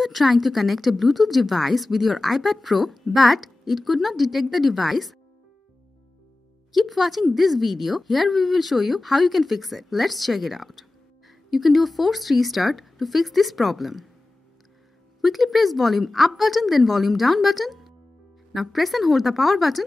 you are trying to connect a Bluetooth device with your iPad Pro but it could not detect the device, keep watching this video. Here we will show you how you can fix it. Let's check it out. You can do a forced restart to fix this problem. Quickly press volume up button then volume down button. Now press and hold the power button.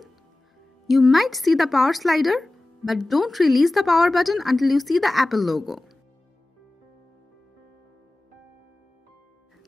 You might see the power slider but don't release the power button until you see the Apple logo.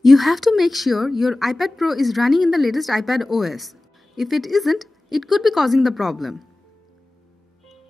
You have to make sure your iPad Pro is running in the latest iPad OS. If it isn't, it could be causing the problem.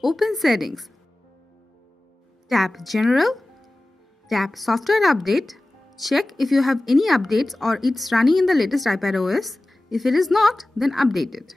Open Settings. Tap General. Tap Software Update. Check if you have any updates or it's running in the latest iPad OS. If it is not, then update it.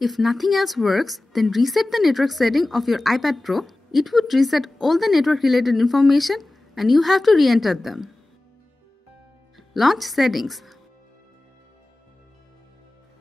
If nothing else works, then reset the network setting of your iPad Pro. It would reset all the network related information and you have to re-enter them. Launch settings.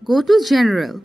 Go to General.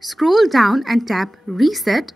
Scroll down and tap Reset.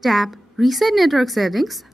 Tap Reset Network Settings.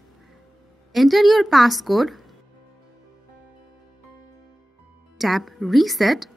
Enter your passcode. Tap Reset.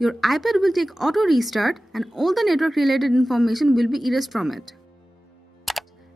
Your iPad will take auto restart and all the network related information will be erased from it.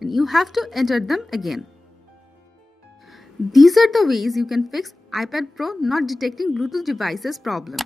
And you have to enter them again. These are the ways you can fix iPad Pro not detecting Bluetooth devices problem.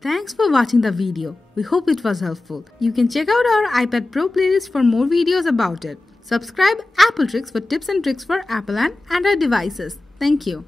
Thanks for watching the video. We hope it was helpful. You can check out our iPad Pro playlist for more videos about it. Subscribe Apple Tricks for tips and tricks for Apple and Android devices. Thank you.